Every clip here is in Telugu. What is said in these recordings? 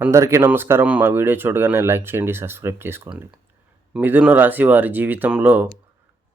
అందరికీ నమస్కారం. మా వీడియో చూడగానే లైక్ చేయండి సబ్స్క్రైబ్ చేసుకోండి. మిథున రాశి వారి జీవితంలో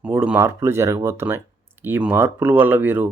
మూడు మార్పులు జరగబోతున్నాయి. ఈ మార్పుల వల్ల వీరు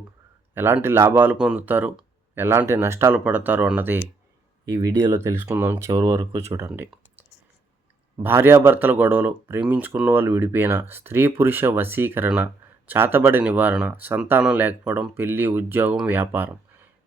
ఎలాంటి లాభాలు పొందుతారు ఎలాంటి నష్టాలు పడతారు అన్నది ఈ వీడియోలో తెలుసుకుందాం. చివరి వరకు చూడండి. భార్యాభర్తల గొడవలు ప్రేమించుకున్న వాళ్ళు విడిపోయిన స్త్రీ పురుష వశీకరణ చాతబడి నివారణ సంతానం లేకపోవడం పెళ్ళి ఉద్యోగం వ్యాపారం.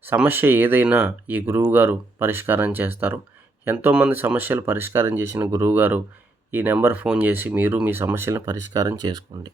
సమస్య ఏదైనా ఈ గురువుగారు పరిష్కారం చేస్తారు. ఎంతోమంది సమస్యలు పరిష్కారం చేసిన గురువుగారు ఈ నెంబర్ ఫోన్ చేసి మీరు మీ సమస్యలను పరిష్కారం చేసుకోండి.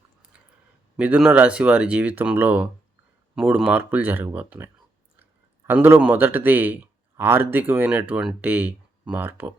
మిథున రాశి వారి జీవితంలో మూడు మార్పులు జరగబోతున్నాయి. అందులో మొదటిది ఆర్థికమైనటువంటి మార్పు.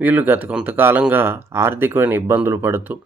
వీళ్ళు గత కొంతకాలంగా ఆర్థికమైన ఇబ్బందులు పడుతూ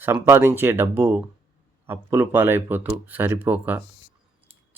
సంపాదించే డబ్బు అప్పుల పాలైపోతూ సరిపోక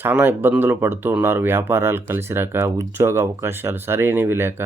చాలా ఇబ్బందులు పడుతూ ఉన్నారు. వ్యాపారాలు కలిసి రాక ఉద్యోగ అవకాశాలు సరైనవి లేక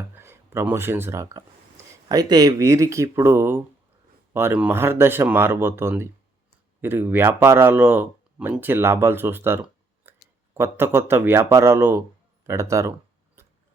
ప్రమోషన్స్ రాక. అయితే వీరికి ఇప్పుడు వారి మహర్దశ మారబోతోంది. వీరి వ్యాపారాల్లో మంచి లాభాలు చూస్తారు. కొత్త కొత్త వ్యాపారాలు పెడతారు.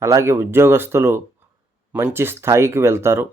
అలాగే ఉద్యోగస్తులు మంచి స్థాయికి వెళ్తారు.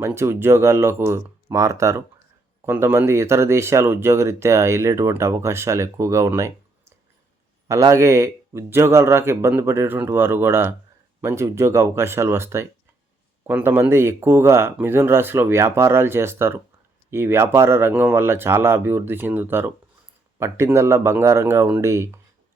మంచి ఉద్యోగాల్లోకి మారుతారు. కొంతమంది ఇతర దేశాలు ఉద్యోగరీత్యా వెళ్ళేటువంటి అవకాశాలు ఎక్కువగా ఉన్నాయి. అలాగే ఉద్యోగాలు రాక ఇబ్బంది పడేటువంటి వారు కూడా మంచి ఉద్యోగ అవకాశాలు వస్తాయి. కొంతమంది ఎక్కువగా మిథున రాశిలో వ్యాపారాలు చేస్తారు. ఈ వ్యాపార రంగం వల్ల చాలా అభివృద్ధి చెందుతారు. పట్టిందల్లా బంగారంగా ఉండి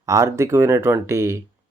ఆర్థికమైనటువంటి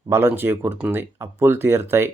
బలం చేకూరుతుంది. అప్పులు తీరుతాయి.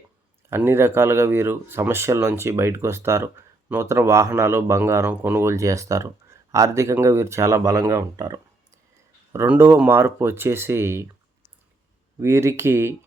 అన్ని రకాలుగా వీరు సమస్యల్లోంచి బయటకు వస్తారు. నూతన వాహనాలు బంగారం కొనుగోలు చేస్తారు. ఆర్థికంగా వీరు చాలా బలంగా ఉంటారు. రెండవ మార్పు వచ్చేసి వీరికి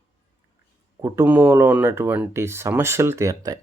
కుటుంబంలో ఉన్నటువంటి సమస్యలు తీరుతాయి.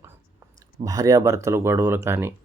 భార్యాభర్తల గొడవలు కానీ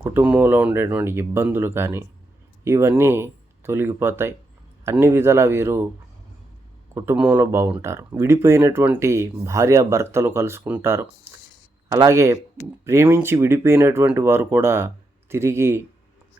కుటుంబంలో ఉండేటువంటి ఇబ్బందులు కానీ ఇవన్నీ తొలగిపోతాయి. అన్ని విధాలా వీరు కుటుంబంలో బాగుంటారు. విడిపోయినటువంటి భార్యాభర్తలు కలుసుకుంటారు. అలాగే ప్రేమించి విడిపోయినటువంటి వారు కూడా తిరిగి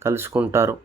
కలుసుకుంటారు.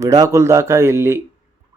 విడాకుల దాకా వెళ్ళి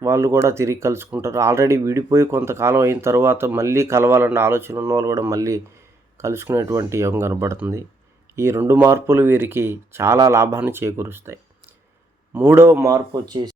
వాళ్ళు కూడా తిరిగి కలుసుకుంటారు. ఆల్రెడీ విడిపోయి కొంతకాలం అయిన తర్వాత మళ్ళీ కలవాలన్న ఆలోచన ఉన్న వాళ్ళు కూడా మళ్ళీ కలుసుకునేటువంటి యోగం కనబడుతుంది. ఈ రెండు మార్పులు వీరికి చాలా లాభాన్ని చేకూరుస్తాయి. మూడవ మార్పు వచ్చేసి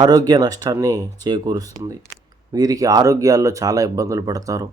ఆరోగ్య నష్టాన్ని చేకూరుస్తుంది. వీరికి ఆరోగ్యాల్లో చాలా ఇబ్బందులు పడతారు.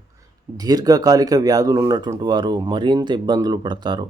దీర్ఘకాలిక వ్యాధులు ఉన్నటువంటి వారు మరింత ఇబ్బందులు పడతారు.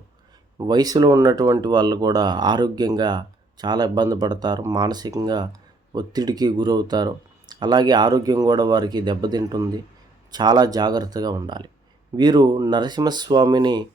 వయసులో ఉన్నటువంటి వాళ్ళు కూడా ఆరోగ్యంగా చాలా ఇబ్బంది పడతారు. మానసికంగా ఒత్తిడికి గురవుతారు. అలాగే ఆరోగ్యం కూడా వారికి దెబ్బతింటుంది. చాలా జాగ్రత్తగా ఉండాలి. వీరు నరసింహస్వామిని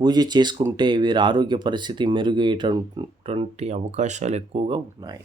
పూజ చేసుకుంటే వీరి ఆరోగ్య పరిస్థితి మెరుగయ్యేటటువంటి అవకాశాలు ఎక్కువగా ఉన్నాయి.